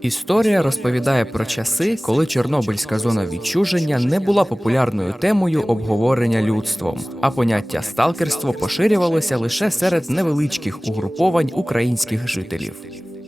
Історія розповідає про часи, коли Чорнобильська зона відчуження не була популярною темою обговорення людством, а поняття сталкерство поширювалося лише серед невеличких угруповань українських жителів.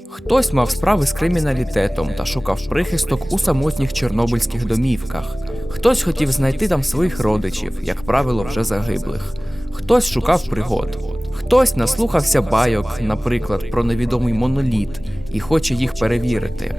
Хтось мав справи з криміналітетом та шукав прихисток у самотніх чорнобильських домівках. Хтось хотів знайти там своїх родичів, як правило, вже загиблих. Хтось шукав пригод. Хтось наслухався байок, наприклад, про невідомий моноліт, і хоче їх перевірити.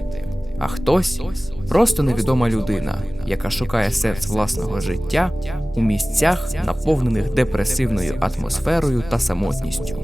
А хтось просто невідома людина, яка шукає сенс власного життя у місцях, наповнених депресивною атмосферою та самотністю.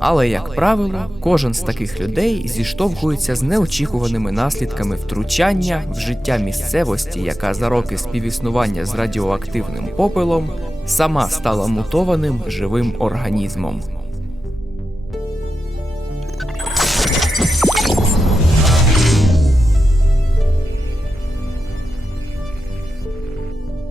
Але, як правило, кожен з таких людей зіштовхується з неочікуваними наслідками втручання в життя місцевості, яка за роки співіснування з радіоактивним попелом сама стала мутованим живим організмом.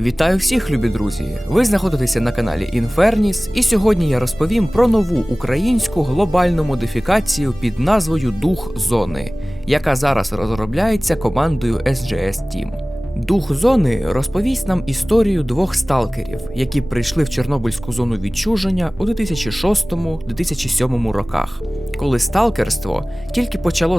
Вітаю всіх, любі друзі! Ви знаходитеся на каналі Інферніс, і сьогодні я розповім про нову українську глобальну модифікацію під назвою Дух Зони, яка зараз розробляється командою SGS Team. Дух зони розповість нам історію двох сталкерів, які прийшли в Чорнобильську зону відчуження у 2006-2007 роках, коли сталкерство тільки почало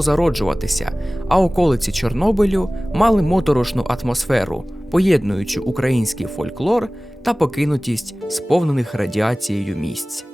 зароджуватися, а околиці Чорнобилю мали моторошну атмосферу, поєднуючи український фольклор та покинутість сповнених радіацією місць.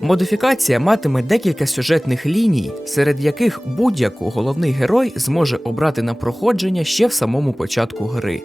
Модифікація матиме декілька сюжетних ліній, серед яких будь-яку головний герой зможе обрати на проходження ще в самому початку гри.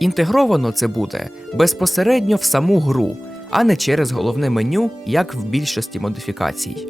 Інтегровано це буде безпосередньо в саму гру, а не через головне меню, як в більшості модифікацій.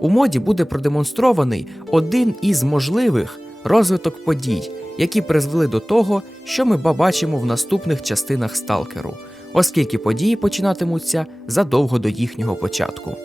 У моді буде продемонстрований один із можливих розвиток подій, які призвели до того, що ми бачимо в наступних частинах сталкеру, оскільки події починатимуться задовго до їхнього початку.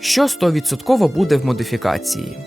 Що 100% буде в модифікації?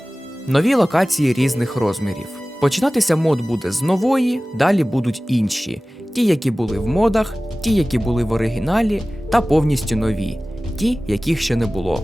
Нові локації різних розмірів. Починатися мод буде з нової, далі будуть інші, ті, які були в модах, ті, які були в оригіналі, та повністю нові, ті, яких ще не було.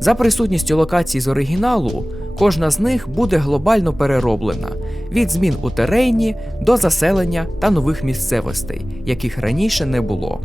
За присутністю локацій з оригіналу, кожна з них буде глобально перероблена від змін у терейні до заселення та нових місцевостей, яких раніше не було.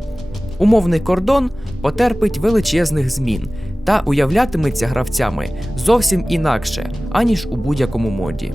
Умовний кордон потерпить величезних змін та уявлятиметься гравцями зовсім інакше, аніж у будь-якому моді.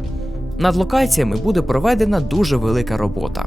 Над локаціями буде проведена дуже велика робота.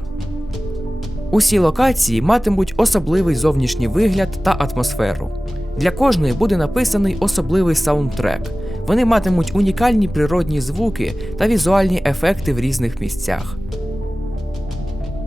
Усі локації матимуть особливий зовнішній вигляд та атмосферу. Для кожної буде написаний особливий саундтрек. Вони матимуть унікальні природні звуки та візуальні ефекти в різних місцях.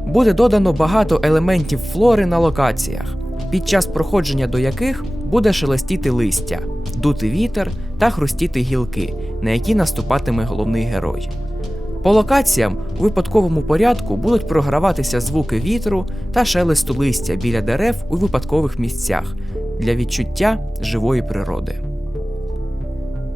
Буде додано багато елементів флори на локаціях, під час проходження до яких буде шелестіти листя, дути вітер та хрустіти гілки, на які наступатиме головний герой. По локаціям у випадковому порядку будуть програватися звуки вітру та шелесту листя біля дерев у випадкових місцях для відчуття живої природи.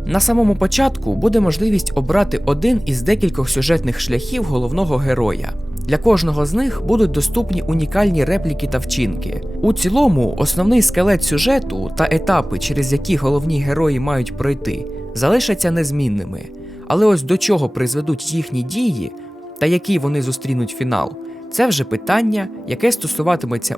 На самому початку буде можливість обрати один із декількох сюжетних шляхів головного героя. Для кожного з них будуть доступні унікальні репліки та вчинки. У цілому, основний скелет сюжету та етапи, через які головні герої мають пройти, залишаться незмінними. Але ось до чого призведуть їхні дії та який вони зустрінуть фінал, це вже питання, яке стосуватиметься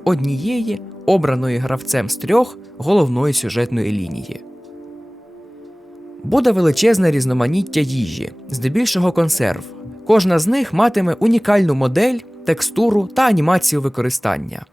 однієї, обраної гравцем з трьох головної сюжетної лінії. Буде величезне різноманіття їжі, здебільшого консерв. Кожна з них матиме унікальну модель, текстуру та анімацію використання.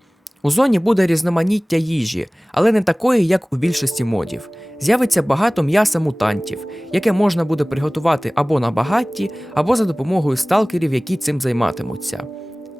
У зоні буде різноманіття їжі, але не такої, як у більшості модів. З'явиться багато м'яса мутантів, яке можна буде приготувати або на багатті, або за допомогою сталкерів, які цим займатимуться.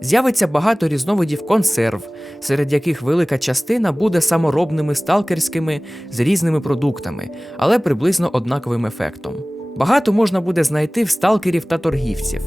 З'явиться багато різновидів консерв, серед яких велика частина буде саморобними сталкерськими з різними продуктами, але приблизно однаковим ефектом. Багато можна буде знайти в сталкерів та торгівців.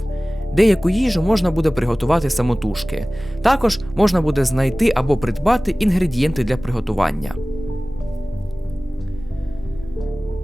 Деяку їжу можна буде приготувати самотужки. Також можна буде знайти або придбати інгредієнти для приготування.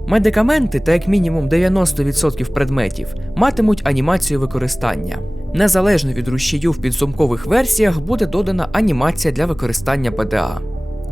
Медикаменти та як мінімум 90% предметів матимуть анімацію використання. Незалежно від рушію в підсумкових версіях буде додана анімація для використання ПДА.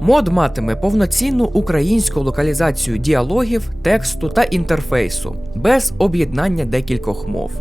Мод матиме повноцінну українську локалізацію діалогів, тексту та інтерфейсу без об'єднання декількох мов.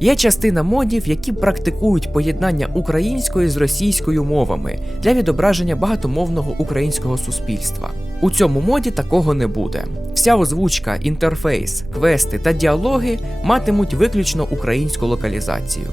Є частина модів, які практикують поєднання української з російською мовами для відображення багатомовного українського суспільства. У цьому моді такого не буде. Вся озвучка, інтерфейс, квести та діалоги матимуть виключно українську локалізацію.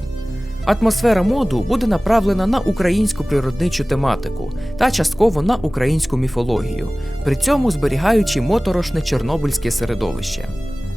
Атмосфера моду буде направлена на українську природничу тематику та частково на українську міфологію, при цьому зберігаючи моторошне чорнобильське середовище.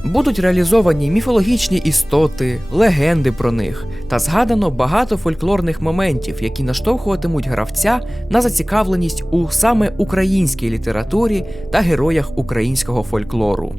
Будуть реалізовані міфологічні істоти, легенди про них та згадано багато фольклорних моментів, які наштовхуватимуть гравця на зацікавленість у саме українській літературі та героях українського фольклору.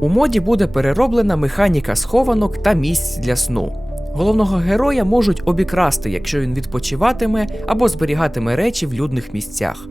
У моді буде перероблена механіка схованок та місць для сну. Головного героя можуть обікрасти, якщо він відпочиватиме або зберігатиме речі в людних місцях.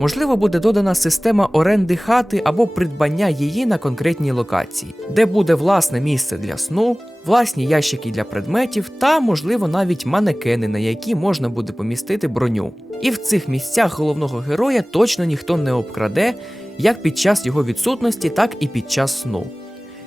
Можливо, буде додана система оренди хати або придбання її на конкретній локації, де буде власне місце для сну, власні ящики для предметів та, можливо, навіть манекени, на які можна буде помістити броню. І в цих місцях головного героя точно ніхто не обкраде, як під час його відсутності, так і під час сну.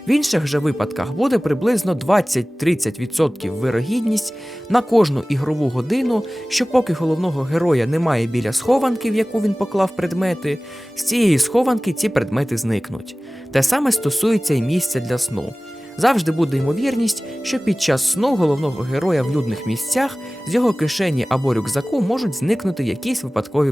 В інших же випадках буде приблизно 20-30% вирогідність на кожну ігрову годину, що поки головного героя немає біля схованки, в яку він поклав предмети, з цієї схованки ці предмети зникнуть. Те саме стосується і місця для сну. Завжди буде ймовірність, що під час сну головного героя в людних місцях з його кишені або рюкзаку можуть зникнути якісь випадкові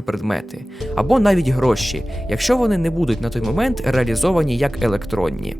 предмети, або навіть гроші, якщо вони не будуть на той момент реалізовані як електронні.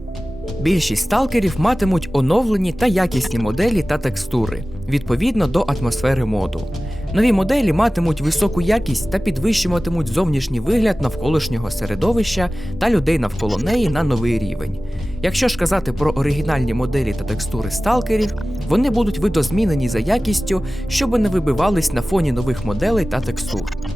Більшість сталкерів матимуть оновлені та якісні моделі та текстури відповідно до атмосфери моду. Нові моделі матимуть високу якість та підвищуватимуть зовнішній вигляд навколишнього середовища та людей навколо неї на новий рівень. Якщо ж казати про оригінальні моделі та текстури сталкерів, вони будуть видозмінені за якістю, щоб не вибивались на фоні нових моделей та текстур.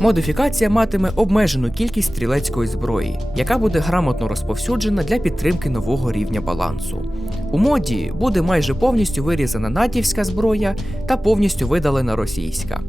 Модифікація матиме обмежену кількість стрілецької зброї, яка буде грамотно розповсюджена для підтримки нового рівня балансу. У моді буде майже повністю вирізана натівська зброя та повністю видалена російська.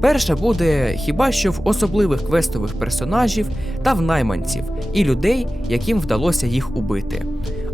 Перша буде хіба що в особливих квестових персонажів та в найманців і людей, яким вдалося їх убити.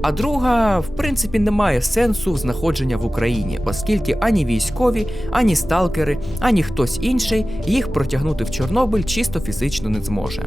А друга, в принципі, не має сенсу знаходження в Україні, оскільки ані військові, ані сталкери, ані хтось інший їх протягнути в Чорнобиль чисто фізично не зможе.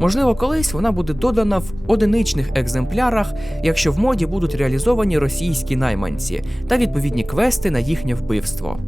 Можливо, колись вона буде додана в одиничних екземплярах, якщо в моді будуть реалізовані російські найманці та відповідні квести на їхнє вбивство.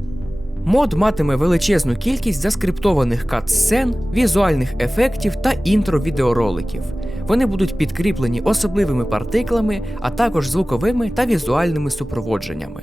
Мод матиме величезну кількість заскриптованих кат-сцен, візуальних ефектів та інтро-відеороликів. Вони будуть підкріплені особливими партиклами, а також звуковими та візуальними супроводженнями.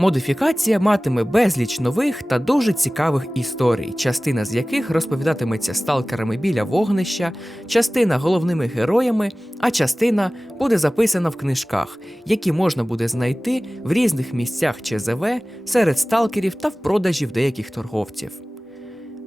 Модифікація матиме безліч нових та дуже цікавих історій, частина з яких розповідатиметься сталкерами біля вогнища, частина головними героями, а частина буде записана в книжках, які можна буде знайти в різних місцях ЧЗВ серед сталкерів та в продажі в деяких торговців.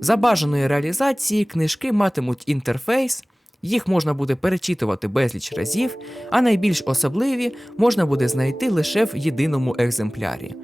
За бажаної реалізації книжки матимуть інтерфейс, їх можна буде перечитувати безліч разів, а найбільш особливі можна буде знайти лише в єдиному екземплярі.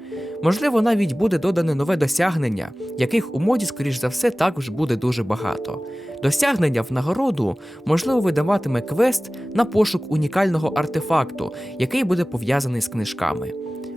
Можливо, навіть буде додане нове досягнення, яких у моді, скоріш за все, також буде дуже багато. Досягнення в нагороду, можливо, видаватиме квест на пошук унікального артефакту, який буде пов'язаний з книжками.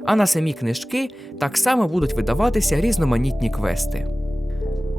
А на самі книжки так само будуть видаватися різноманітні квести.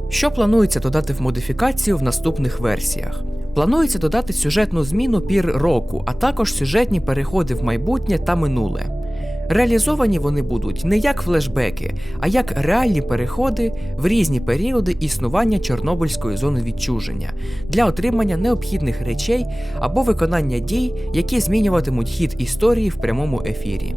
Що планується додати в модифікацію в наступних версіях? Планується додати сюжетну зміну пір року, а також сюжетні переходи в майбутнє та минуле. Реалізовані вони будуть не як флешбеки, а як реальні переходи в різні періоди існування Чорнобильської зони відчуження для отримання необхідних речей або виконання дій, які змінюватимуть хід історії в прямому ефірі.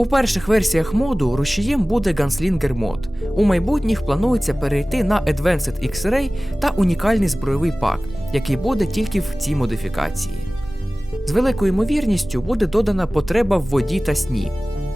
У перших версіях моду рушієм буде Gunslinger мод. У майбутніх планується перейти на Advanced X-Ray та унікальний збройовий пак, який буде тільки в цій модифікації. З великою ймовірністю буде додана потреба в воді та сні.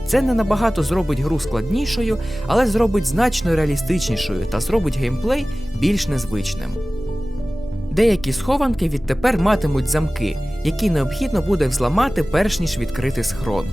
Це не набагато зробить гру складнішою, але зробить значно реалістичнішою та зробить геймплей більш незвичним. Деякі схованки відтепер матимуть замки, які необхідно буде взламати перш ніж відкрити схрон.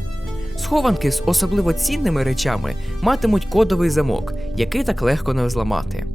Схованки з особливо цінними речами матимуть кодовий замок, який так легко не взламати.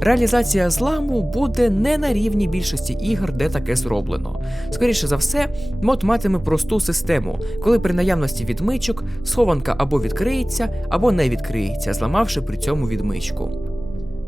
реалізація зламу буде не на рівні більшості ігор, де таке зроблено. Скоріше за все, мод матиме просту систему, коли при наявності відмичок схованка або відкриється, або не відкриється, зламавши при цьому відмичку.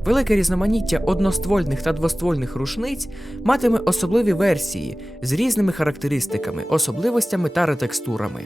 Велике різноманіття одноствольних та двоствольних рушниць матиме особливі версії з різними характеристиками, особливостями та ретекстурами.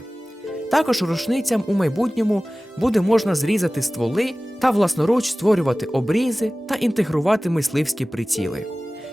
Також рушницям у майбутньому буде можна зрізати стволи та власноруч створювати обрізи та інтегрувати мисливські приціли.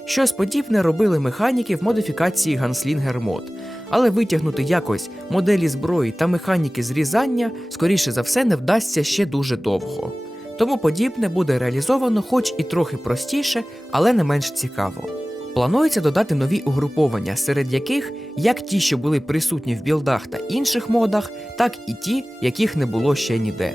Щось подібне робили механіки в модифікації Gunslinger Mod, але витягнути якось моделі зброї та механіки зрізання, скоріше за все, не вдасться ще дуже довго. Тому подібне буде реалізовано хоч і трохи простіше, але не менш цікаво. Планується додати нові угруповання, серед яких як ті, що були присутні в білдах та інших модах, так і ті, яких не було ще ніде.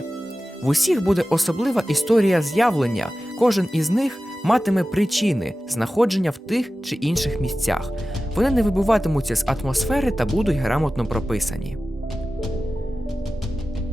В усіх буде особлива історія з'явлення, кожен із них матиме причини знаходження в тих чи інших місцях. Вони не вибиватимуться з атмосфери та будуть грамотно прописані.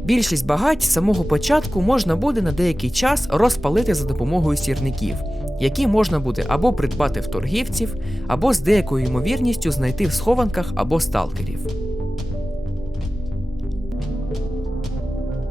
Більшість багать з самого початку можна буде на деякий час розпалити за допомогою сірників, які можна буде або придбати в торгівців, або з деякою ймовірністю знайти в схованках або сталкерів.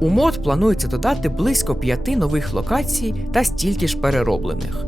У мод планується додати близько п'яти нових локацій та стільки ж перероблених.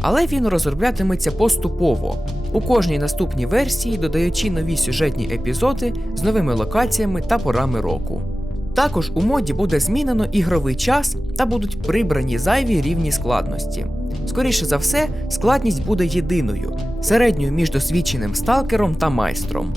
Але він розроблятиметься поступово, у кожній наступній версії додаючи нові сюжетні епізоди з новими локаціями та порами року. Також у моді буде змінено ігровий час та будуть прибрані зайві рівні складності. Скоріше за все, складність буде єдиною, середньою між досвідченим сталкером та майстром.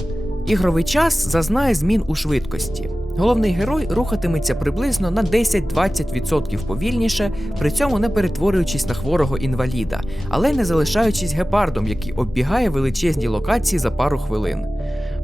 Ігровий час зазнає змін у швидкості. Головний герой рухатиметься приблизно на 10-20% повільніше, при цьому не перетворюючись на хворого інваліда, але не залишаючись гепардом, який оббігає величезні локації за пару хвилин.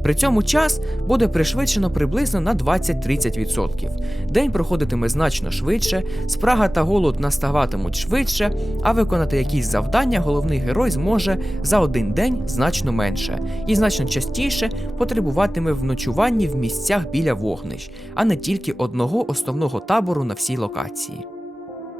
При цьому час буде пришвидшено приблизно на 20-30%. День проходитиме значно швидше, спрага та голод наставатимуть швидше, а виконати якісь завдання головний герой зможе за один день значно менше і значно частіше потребуватиме в ночуванні в місцях біля вогнищ, а не тільки одного основного табору на всій локації.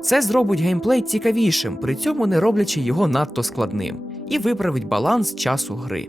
Це зробить геймплей цікавішим, при цьому не роблячи його надто складним, і виправить баланс часу гри.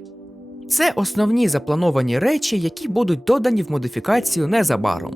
Це основні заплановані речі, які будуть додані в модифікацію незабаром.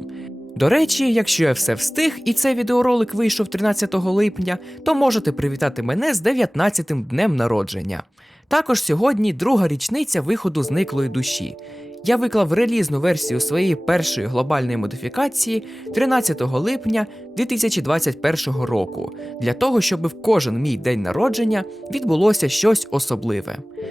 До речі, якщо я все встиг і цей відеоролик вийшов 13 липня, то можете привітати мене з 19-тим днем народження. Також сьогодні друга річниця виходу зниклої душі. Я виклав релізну версію своєї першої глобальної модифікації 13 липня 2021 року, для того, щоб в кожен мій день народження відбулося щось особливе.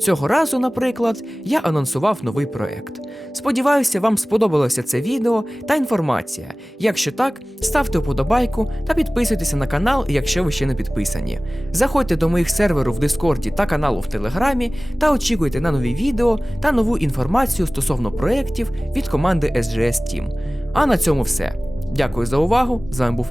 Цього разу, наприклад, я анонсував новий проект. Сподіваюся, вам сподобалося це відео та інформація. Якщо так, ставте вподобайку та підписуйтеся на канал, якщо ви ще не підписані. Заходьте до моїх серверів в Дискорді та каналу в Телеграмі та очікуйте на нові відео та нову інформацію стосовно проєктів від команди SGS Team. А на цьому все. Дякую за увагу. З вами був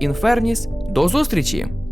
Інферніс. До зустрічі!